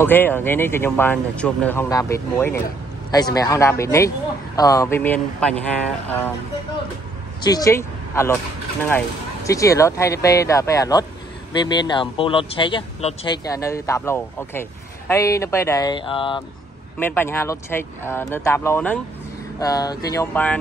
អូខេថ្ងៃនេះគឺខ្ញុំបានជួបនៅ Honda Beat មួយនេះហើយសម្រាប់ Honda Beat នេះអឺវាមានបញ្ហាអឺជីជីអាឡុតហ្នឹងហើយជីជីអាឡុតហើយទៅពេលដល់ពេលអាឡុតវាមានអំពូលឡុតឆេកឡុតឆេកនៅតាបឡូអូខេហើយនៅពេលដែលអឺមានបញ្ហាឡុតឆេកនៅតាបឡូហ្នឹងអឺគឺខ្ញុំបាន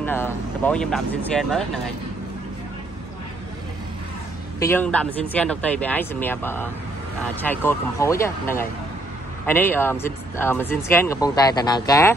ដំបូងខ្ញុំដាក់ម៉ាស៊ីន scan មើលហ្នឹងហើយគឺយើងដាក់ម៉ាស៊ីន scan ទៅទៅ API សម្រាប់ឆែកកូដកំហុសហ្នឹងហើយ ហើយនេះម៉ាស៊ីនម៉ាស៊ីន scan កំពុងតែដំណើរការ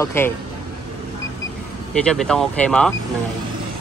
OK និយាយចុចប៊ូតុង OK មកហ្នឹងហើយ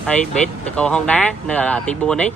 ហើយ BeAT តកោ Honda នៅទី4នេះ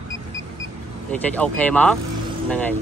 យើងចុច OK មកហ្នឹងហើយ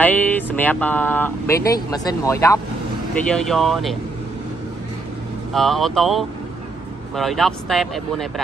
ហើយសម្រាប់ bit នេះម៉ាស៊ីន110គឺយើងយកនេះអឺ auto 110 step A4 A5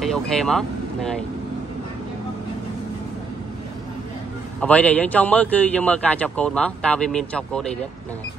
ចុច OK មកហ្នឹងហើយ អ្វីដែលយើងចង់មើលគឺយើងមើលការជាប់កូដមកតើវាមានជាប់កូដអីទៀតហ្នឹងហើយ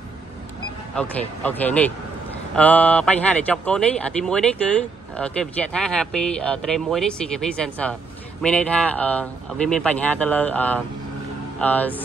OK OK នេះអឺបញ្ហាដែលជាប់កូដនេះអាទី1នេះគឺគេបញ្ជាក់ថា52 trait 1នេះ CKP sensor មានន័យថាវាមានបញ្ហាទៅលើអឺ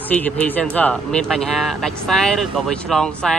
CKP sensor មានបញ្ហាដាច់ខ្សែឬក៏វាឆ្លងខ្សែ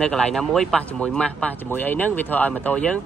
នៅកន្លែងណាមួយប៉ះជាមួយម៉ាស់ប៉ះជាមួយអីហ្នឹងវាធ្វើឲ្យម៉ូតូយើង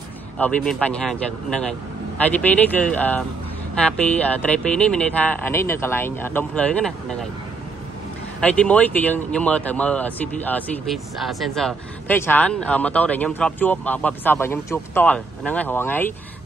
វាមានបញ្ហាអញ្ចឹងហ្នឹងហើយហើយទី2នេះគឺអឺ 52 tray 2នេះមានន័យថាអានេះនៅកន្លែងដុំភ្លើងណាហ្នឹងហើយហើយទី1គឺយើងខ្ញុំមើលត្រូវមើល CP CP sensor ពេលច្រើនម៉ូតូដែលខ្ញុំធ្លាប់ជួបបទពិសោធន៍របស់ខ្ញុំជួបផ្ទាល់ហ្នឹងហើយរាល់ថ្ងៃ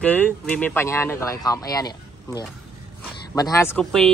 គឺវាមានបញ្ហានៅកន្លែងខំ air នេះនេះមិនថា Scoopy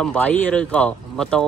018ឬក៏ម៉ូតូ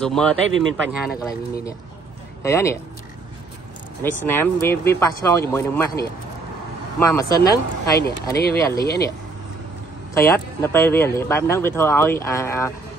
Zoomer ទេវាមានបញ្ហានៅកន្លែងនេះនេះឃើញទេនេះនេះស្នាមវាវាប៉ះឆ្លងជាមួយនឹងម៉ាស់នេះម៉ាស់ម៉ាស៊ីនហ្នឹងហើយនេះអានេះវាអាលីនេះ ឃើញអត់នៅពេលវាលាបែបហ្នឹងវាធ្វើឲ្យអា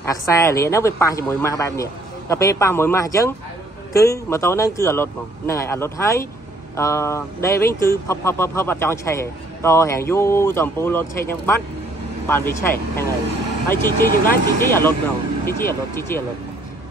អាខ្សែលាហ្នឹងវាប៉ះជាមួយម៉ាស់បែបនេះដល់ពេលប៉ះមួយម៉ាស់អញ្ចឹងគឺម៉ូតូហ្នឹងគឺអាលុតហ្មងហ្នឹងហើយអាលុតហើយអឺដេវិញគឺផឹបផឹបផឹបអត់ចង់ឆេះទេតរាងយូរតអំពូលលុតឆេះហ្នឹងបាត់បានវាឆេះហ្នឹងហើយហើយជីជីយ៉ាងណាជីជីអាលុតហ្មងជីជីអាលុតជីជីអាលុត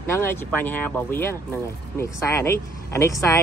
ហ្នឹងហើយជាបញ្ហារបស់វាហ្នឹងហើយនេះខ្សែនេះអានេះខ្សែ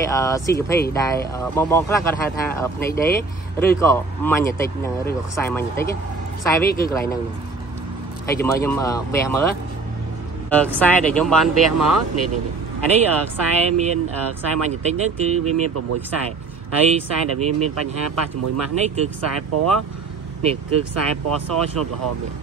CKP ដែលបងបងខ្លះគាត់ហៅថាភ្នែកដេឬក៏ magnetic ហ្នឹងឬក៏ខ្សែ magnetic ខ្សែវាគឺកន្លែងហ្នឹងហើយជាមួយខ្ញុំវះមើលខ្សែដែលខ្ញុំបានវះមកនេះនេះអានេះខ្សែមានខ្សែម៉ាញ់តិចហ្នឹងគឺវាមាន6ខ្សែហើយខ្សែដែលវាមានបញ្ហាប៉ះជាមួយម៉ាស់នេះគឺខ្សែពណ៌នេះគឺខ្សែពណ៌សឆ្នូតក្រហមនេះ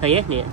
ឃើញទេនេះ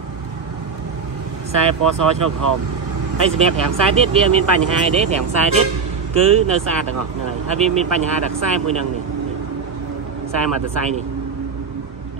ខ្សែពណ៌សឆ្នូតក្រហមហើយសម្រាប់5ខ្សែទៀតវាមានបញ្ហាទេ5ខ្សែទៀតគឺនៅស្អាតទាំងអស់ហ្នឹងហើយហើយវាមានបញ្ហាតែខ្សែមួយហ្នឹងនេះខ្សែម៉ាតសៃនេះ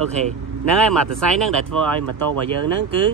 អូខេហ្នឹងហើយម៉ាតសៃហ្នឹងដែលធ្វើឲ្យម៉ូតូរបស់យើងហ្នឹងគឺ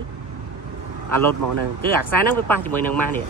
អាឡូតមកហ្នឹងគឺអាខ្សែហ្នឹងវាប៉ះជាមួយនឹងម៉ាស់នេះ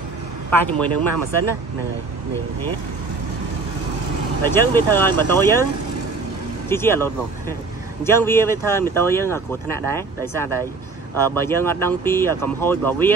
ប៉ះជាមួយនឹងម៉ាស់ម៉ាស៊ីនណាហ្នឹងហើយនេះនេះអញ្ចឹងវាធ្វើឲ្យម៉ូតូយើងជីជីអាឡូតមកអញ្ចឹងវាវាធ្វើឲ្យម៉ូតូយើងគ្រោះថ្នាក់ដែរដោយសារតែបើយើងអត់ដឹងពីកំហូចរបស់វា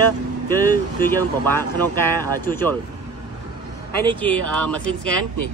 គឺគឺយើងពិបាកក្នុងការជួសជុលហើយនេះជាម៉ាស៊ីន scan នេះ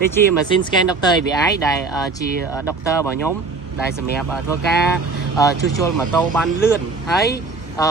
នេះជាម៉ាស៊ីន scan Dr. ABI ដែលជា Dr. របស់ខ្ញុំ ដែលសម្រាប់ធ្វើការជួសជុលម៉ូតូបានលឿនហើយអឺ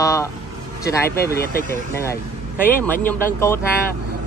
ចំណាយពេលវេលាតិចទេហ្នឹងហើយឃើញទេមិញខ្ញុំដឹងកូដថា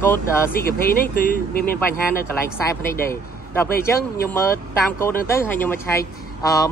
កូដ CKP នេះគឺវាមានបញ្ហានៅកន្លែងខ្សែភ្នែកដេដល់ពេលអញ្ចឹងខ្ញុំមើលតាមកូដហ្នឹងទៅហើយខ្ញុំមកឆែក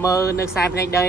មើលនៅខ្សែភ្នែកដេ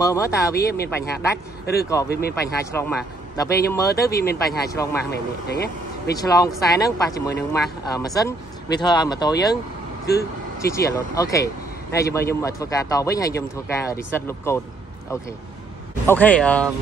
មើលមើលតើវាមានបញ្ហាដាច់ឬក៏វាមានបញ្ហាឆ្លងម៉ាស់ដល់ពេលខ្ញុំមើលទៅវាមានបញ្ហាឆ្លងម៉ាស់មែនទេឃើញទេវាឆ្លងខ្សែហ្នឹងប៉ះជាមួយនឹងម៉ាស់ម៉ាស៊ីនវាធ្វើឲ្យម៉ូតូយើងគឺជាជារត់អូខេ ហើយជាមួយខ្ញុំធ្វើការតវិញហើយខ្ញុំធ្វើការ reset លុបកូដOK OK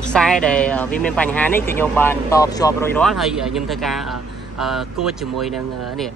ខ្សែដែលវាមានបញ្ហានេះគឺខ្ញុំបានតភ្ជាប់រួចរាល់ហើយខ្ញុំធ្វើការគួចជាមួយនឹងនេះ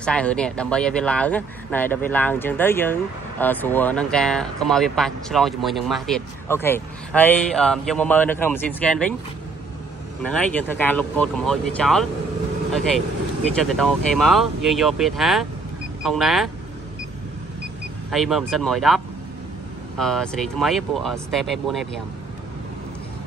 ខ្សែឬនេះដើម្បីឲ្យវាឡើងណាដល់វាឡើងអញ្ចឹងទៅយើងស្រួលនឹងការកុំឲ្យវាប៉ះឆ្លងជាមួយនឹងម៉ាស់ទៀត OK ហើយយើងមកមើលនៅក្នុងម៉ាស៊ីន scan វិញហ្នឹងហើយយើងធ្វើការលុបកូដកំហុសវាចោល OK វាចុចប៊ូតុង OK មកយើងយកពាក្យថា Honda ហើយមើលម៉ាស៊ីន110អឺសេរីថ្មីពួក step A4 A5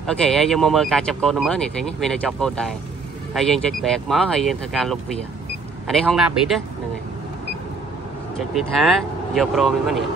អូខេហើយយើងមកមើលការចាប់កូនមើលនេះឃើញវានៅចាប់កូនដែរហើយយើងចុច back មកហើយយើងធ្វើការលុបវាអានេះ Honda Beat ហ្នឹងហើយចុចពីថាយក Pro មានមកនេះ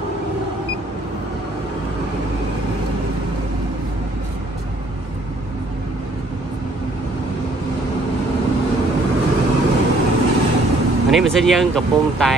នេះម៉ាស៊ីនយើងកំពុងតែ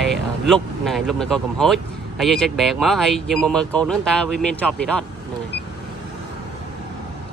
លុបហ្នឹងហើយលុបនៅកូដកំហុសហើយយើងចុច back មកហើយយើងមកមើលកូដហ្នឹងតើវាមានជាប់ទៀតអត់ហ្នឹងហើយ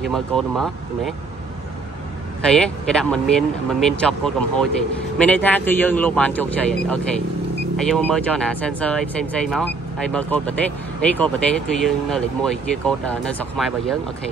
យើងមើលកូដមកឃើញទេឃឃើញទេគេដាក់មិនមានមិនមានជាប់កូដកំហុសទេមានន័យថាគឺយើងលុបបានជោគជ័យហើយ OK ហើយយើងមកមើលចុះណា sensor អីផ្សេងផ្សេងមកហើយមើលកូដប្រទេសនេះកូដប្រទេសគឺយើងនៅលេខ1ជាកូដនៅស្រុកខ្មែររបស់យើង OK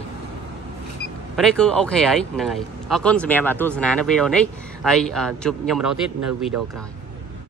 ប្រទេសគឺ OK ហើយហ្នឹងហើយអរគុណសម្រាប់ទស្សនានៅវីដេអូនេះហើយជួបខ្ញុំម្ដងទៀតនៅវីដេអូក្រោយ